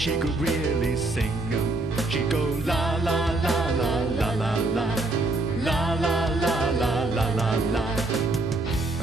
she could really sing. She'd go la la la la la la la la la la la la la la.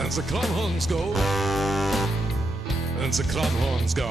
En ze klamhorns go. En ze klamhorns go.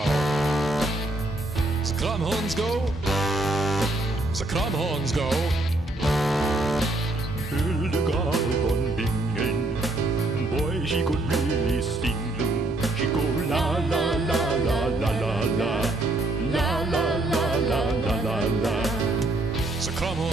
Ze klamhorns go. Ze klamhorns go. Hildegard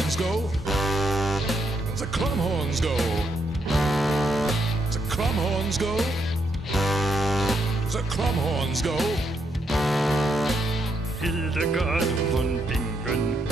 Klamhorns go. En ze klamhorns go. Ze klamhorns go. Ze klamhorns go. Hildegard von Bingen,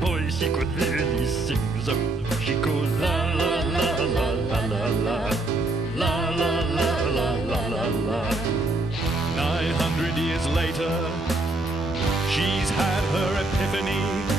boy, she could really sing 'em. She'd go la la la la la la la la la la la la la la. Nine hundred years later, she's had her epiphany.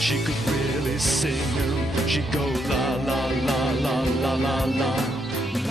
that she could really sing and she'd go la la la la la la la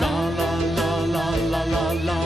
la la la la la la la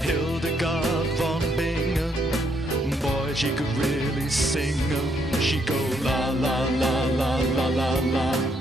Hildegard von Bingen boy she could really sing she'd go la la la la la la la